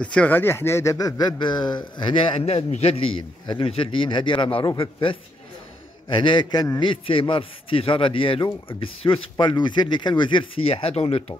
السي الغالي حنا دابا في باب آه، هنا عندنا المجليين. هاد المجليين هادي راه معروفة في فاس هنا كان نيت تيمارس التجاره ديالو قسوس با الوزير اللي كان وزير السياحة dans le temps.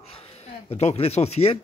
donc l'essentiel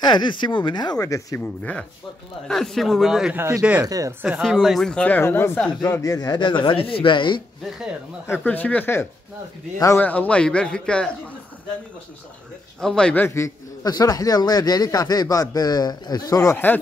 هذا السي مؤمن ها هو هذا السي مؤمن ها السي مؤمن كي داير السي مؤمن حتى هو التجار ديال هذا الغالي السباعي بخير مرحبا. كل شيء بخير. ها هو الله يبارك فيك. باش نشرح لك. الله يبارك فيك. اشرح لي الله يرضي عليك اعطيني بعض الشروحات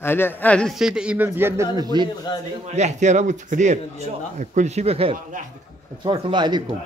على هذا السيد الإمام ديالنا المسجد. الغالي باحترام والتقدير. كل شيء بخير. تبارك الله عليكم.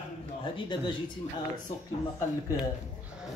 هذه دابا جيتي مع هذا السوق كما قال لك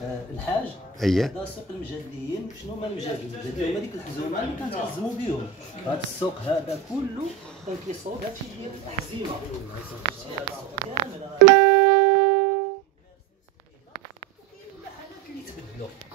آه، الحاج. اييه هذا سوق المجليين شنو هما المجليين؟ هما ديك الحزومة اللي كنتعزموا بهم هذا السوق هذا كله كان كيصوب. هادشي ديال الاحزمه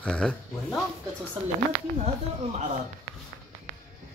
آه وهنا كتوصل لهنا فين؟ هذا المعرض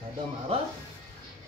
هذا معرض.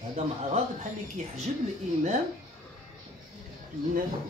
هذا معرض بحال اللي كيحجب الإمام.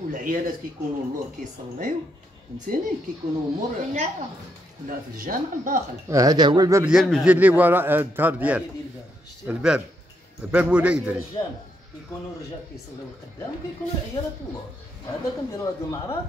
والعيالات كيكونوا اللور كيصليو. فهمتيني؟ كيكونوا مور لا لا في الجامع الداخل. هذا هو الباب ديال المسجد اللي وراء الدار هذه ديالك ديال الباب؟ الباب. ديال ادريس الجامع. كيكونوا الرجال كيصليو قدام وكيكونوا العيالات اللور. هذا كنديروا هذا المعرض.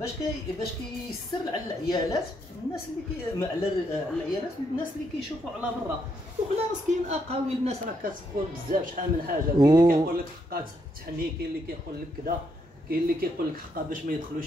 باش كي باش كيستر على العيالات الناس اللي كي على ال- على العيالات الناس اللي كيشوفوا على برا وخلاص كاين أقاويل الناس راه كتقول بزاف شحال من حاجة. كاين اللي كيقول لك حقا تحني كاين اللي كيقول لك كذا كاين اللي كيقول لك حقا باش ما يدخلوش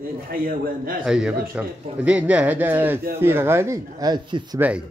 الحيوانات. باش بالضبط. لأن هذا السي الغالي هذا السي السباعي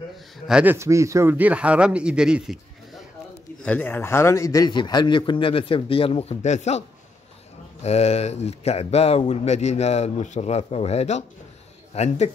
هذا سميتو ولدي الحرم الإدريسي. الحرم الإدريسي بحال ملي كنا مثلا في الديار المقدسة الكعبة والمدينة المشرفه وهذا. عندك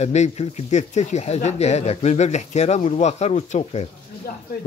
ما يمكن لك دير حتى شي حاجة لهذاك من باب الاحترام والوقار والتوقير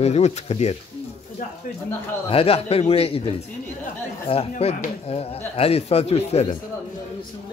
والتقدير. هذا حفل مولاي إدريس. احمد آه، عليه الصلاة والسلام.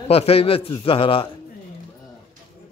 فاطمه الزهراء.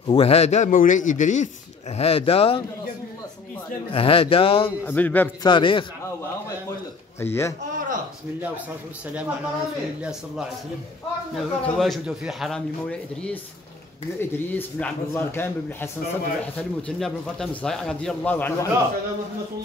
وهذا مولاي إدريس هذا هذا من باب التاريخ. اييه بسم الله والصلاة والسلام على رسول الله صلى الله عليه وسلم. تواجد في حرام المولى إدريس بن إدريس بن عبد الله الكامل بن الحسن صدر بن الحسن المثنى بن فاطمة الزهراء رضي الله عنه وأرضاه.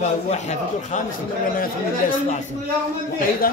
فهو حافظ الخامس من رسول الله صلى الله عليه وسلم. وأيضا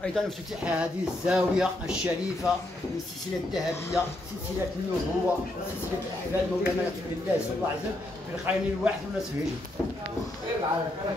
وأيضا افتتح هذه الزاوية الشريفة من السلسلة الذهبية سلسلة النبوة سلسلة أحفاد مولانا رسول الله صلى الله عليه وسلم في القرن الواحد ونصف هجري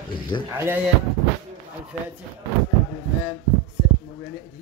أييه. على يد الفاتح الإمام مولانا إدريس